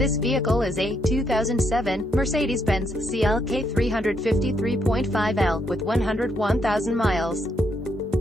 This vehicle is a 2007 Mercedes-Benz CLK 353.5L with 101,000 miles.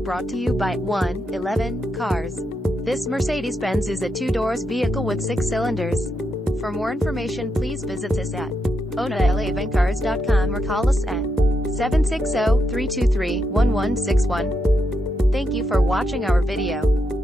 Brought to you by 111 Cars. This Mercedes-Benz is a two-doors vehicle with six cylinders. For more information please visit us at oneelevencars.com or call us at 760-323-1161. Thank you for watching our video.